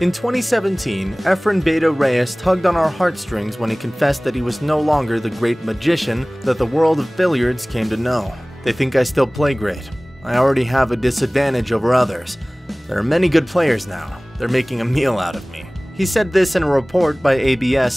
In 2017, Efren Bata Reyes tugged on our heartstrings when he confessed that he was no longer the great magician that the world of billiards came to know. They think I still play great. I already have a disadvantage over others. There are many good players now. They're making a meal out of me. He said this in a report by ABS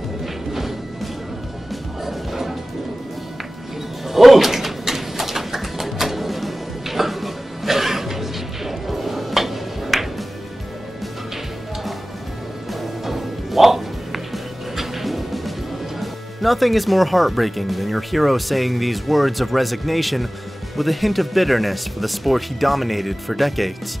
Nothing is more heartbreaking than your hero saying these words of resignation with a hint of bitterness for the sport he dominated for decades.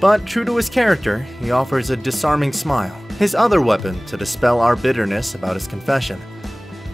But true to his character, he offers a disarming smile, his other weapon to dispel our bitterness about his confession.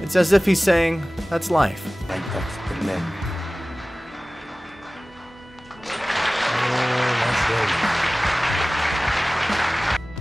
It's as if he's saying, that's life.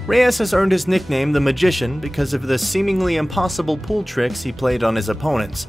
Reyes has earned his nickname the Magician because of the seemingly impossible pool tricks he played on his opponents.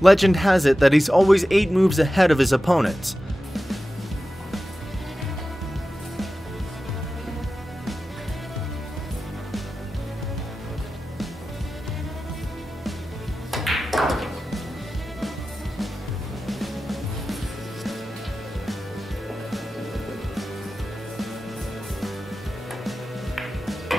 Legend has it that he's always 8 moves ahead of his opponents.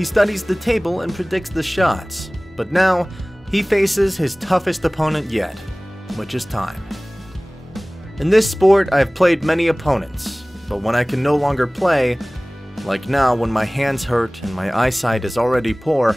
He studies the table and predicts the shots, but now he faces his toughest opponent yet, which is time. In this sport, I have played many opponents, but when I can no longer play, like now when my hands hurt and my eyesight is already poor,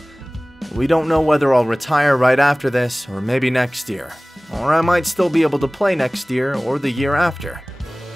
we don't know whether I'll retire right after this or maybe next year, or I might still be able to play next year or the year after.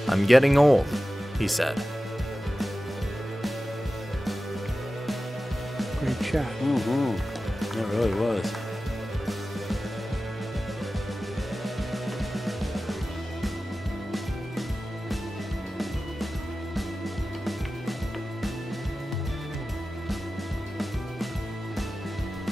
I'm getting old, he said. Great shot. Mm-hmm. It really was.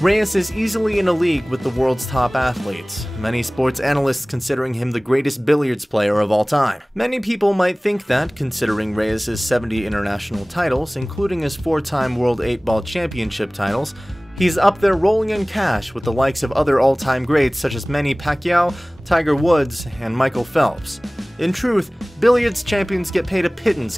Reyes is easily in a league with the world's top athletes, many sports analysts considering him the greatest billiards player of all time. Many people might think that, considering Reyes' 70 international titles, including his four-time World 8-Ball Championship titles, he's up there rolling in cash with the likes of other all-time greats such as Manny Pacquiao, Tiger Woods, and Michael Phelps. In truth, billiards champions get paid a pittance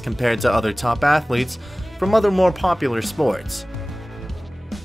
compared to other top athletes from other more popular sports.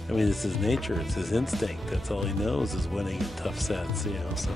I mean, it's his nature. It's his instinct. That's all he knows is winning in tough sets. You know, so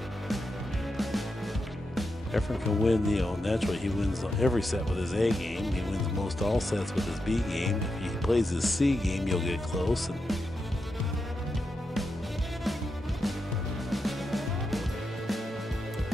Efren can win. You know, naturally he wins every set with his A game. He wins most all sets with his B game. If he plays his C game, you'll get close. And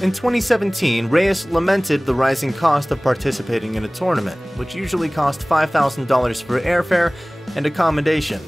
In 2017, Reyes lamented the rising cost of participating in a tournament, which usually cost $5,000 for airfare and accommodation.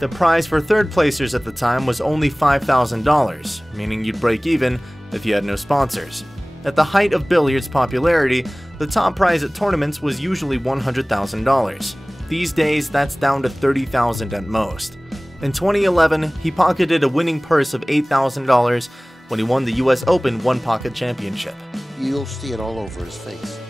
The prize for third placers at the time was only $5,000, meaning you'd break even if you had no sponsors. At the height of billiards' popularity, the top prize at tournaments was usually $100,000. These days, that's down to $30,000 at most. In 2011, he pocketed a winning purse of $8,000 when he won the US Open One Pocket Championship. You'll see it all over his face,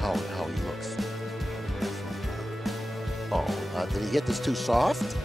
how, how he looks. Oh, uh, did he hit this too soft?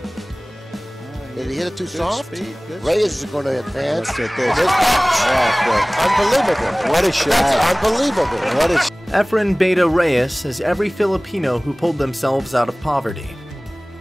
Did he hit it too soft? speed, Reyes is going to advance. Look at this. This match. Unbelievable. What a shot. That's unbelievable. What a sh- Efren Bata Reyes is every Filipino who pulled themselves out of poverty.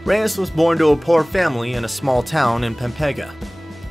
Reyes was born to a poor family in a small town in Pampanga.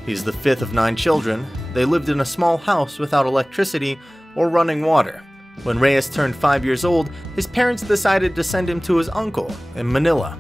He's the fifth of nine children. They lived in a small house without electricity or running water. When Reyes turned five years old, his parents decided to send him to his uncle in Manila.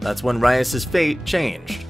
That's when Reyes' fate changed.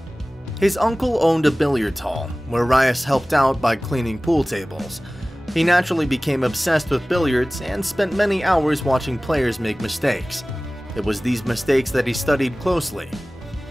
His uncle owned a billiard hall, where Reyes helped out by cleaning pool tables. He naturally became obsessed with billiards and spent many hours watching players make mistakes. It was these mistakes that he studied closely.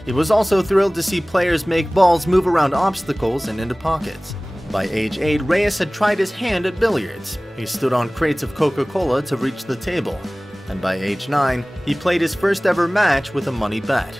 He was also thrilled to see players make balls move around obstacles and into pockets. By age 8, Reyes had tried his hand at billiards. He stood on crates of Coca-Cola to reach the table. And by age 9, he played his first ever match with a money bet.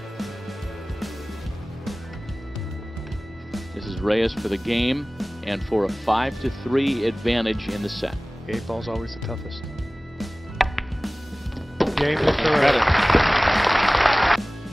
This is Reyes for the game and for a 5 to 3 advantage in the set. Eight ball's always the toughest. Game Mr.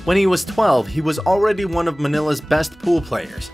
When he was 12, he was already one of Manila's best pool players.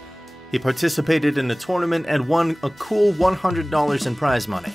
He participated in a tournament and won a cool $100 in prize money.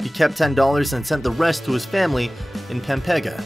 He kept $10 and sent the rest to his family in Pampanga.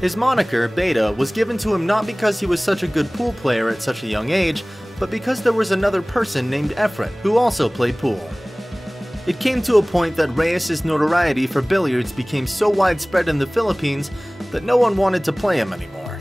His moniker, Bata, was given to him not because he was such a good pool player at such a young age, but because there was another person named Efren who also played pool. It came to a point that Reyes' notoriety for billiards became so widespread in the Philippines that no one wanted to play him anymore.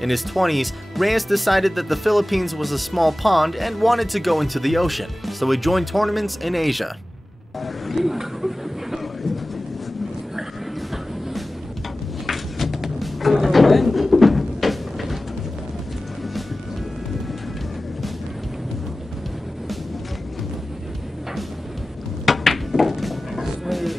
In his 20s, Reyes decided that the Philippines was a small pond and wanted to go into the ocean, so he joined tournaments in Asia.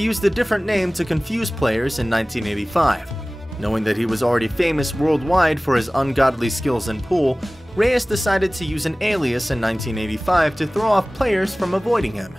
He used a different name to confuse players in 1985. Knowing that he was already famous worldwide for his ungodly skills in pool, Reyes decided to use an alias in 1985 to throw off players from avoiding him.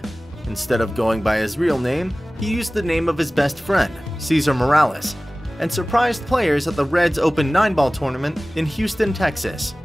Instead of going by his real name, he used the name of his best friend, Cesar Morales, and surprised players at the Reds Open 9-ball tournament in Houston, Texas.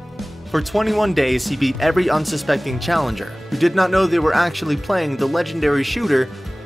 For 21 days, he beat every unsuspecting challenger, who did not know they were actually playing the legendary shooter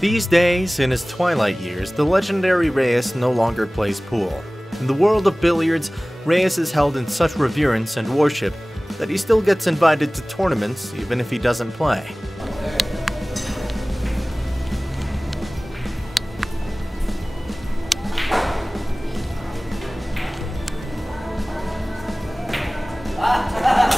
These days, in his twilight years, the legendary Reyes no longer plays pool. In the world of billiards, Reyes is held in such reverence and worship that he still gets invited to tournaments even if he doesn't play.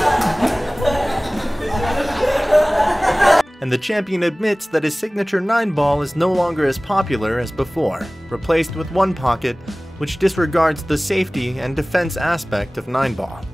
and the champion admits that his signature 9 ball is no longer as popular as before, replaced with one pocket which disregards the safety and defense aspect of 9 ball.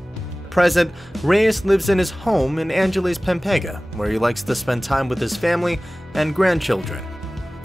Present, Reyes lives in his home in Angeles, Pampanga, where he likes to spend time with his family and grandchildren.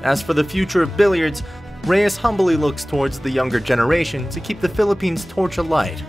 As for the future of billiards, Reyes humbly looks towards the younger generation to keep the Philippines torch alight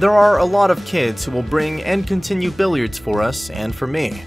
There are a lot of kids who will bring and continue billiards for us and for me.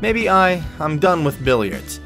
Maybe I, I'm done with billiards.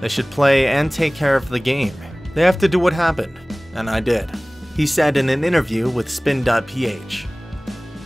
They should play and take care of the game. They have to do what happened, and I did. He said in an interview with Spin.ph.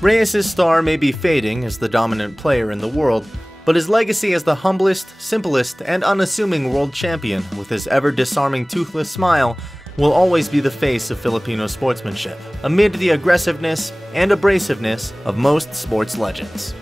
Reyes' star may be fading as the dominant player in the world, but his legacy as the humblest, simplest, and unassuming world champion with his ever disarming toothless smile will always be the face of Filipino sportsmanship, amid the aggressiveness and abrasiveness of most sports legends.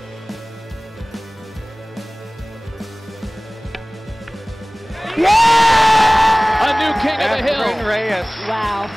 Yeah! A new king of the hill. Reyes. Wow.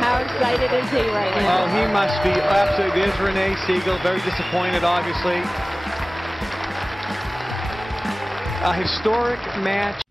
How excited is he right now? Oh, he must be absolutely. There's Renee Siegel, very disappointed, obviously. A historic match.